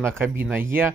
на кабіна є.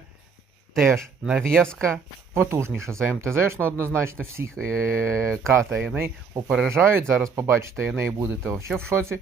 Теж нав'язка, потужніша за МТЗ, однозначно, всіх е, К та ENA опережають. Зараз побачите ENA будете ще в шоці.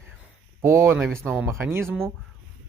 По навісному механізму,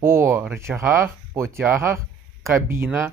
по рычагах, по тягах, кабіна,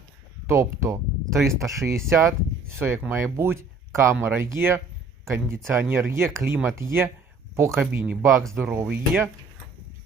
тобто 360, все як має бути, камера є, кондиціонер є, клімат є, по кабіні. Бак здоровий є.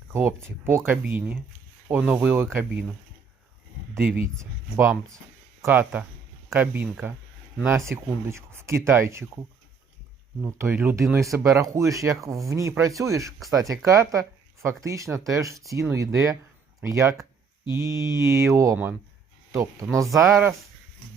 Хлопці, по кабіні. Оновили кабіну. Дивіться, бамц, ката, кабінка. На секундочку, в Китайчику. Ну, то й людиною себе рахуєш, як в ній працюєш. Кстати, ката фактично теж в ціну йде як і Оман. Тобто, ну зараз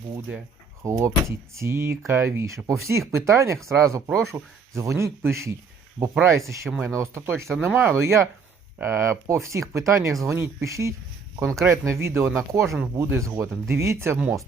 буде, хлопці, цікавіше. По всіх питаннях зразу прошу, дзвоніть, пишіть. Бо прайсу ще в мене остаточно немає, але я по всіх питаннях дзвоніть, пишіть. Конкретне відео на кожен буде згоден. Дивіться мост.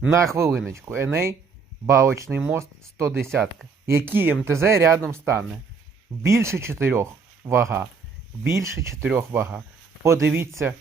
На хвилиночку. NA, балочний мост 110. Який МТЗ рядом стане? Більше 4 вага. Більше 4 вага. Подивіться,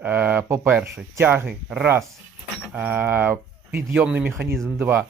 е, по-перше, тяги раз. Е, підйомний механізм 2.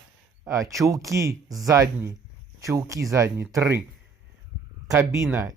Е, чулки задні. Чулки задні 3. Кабіна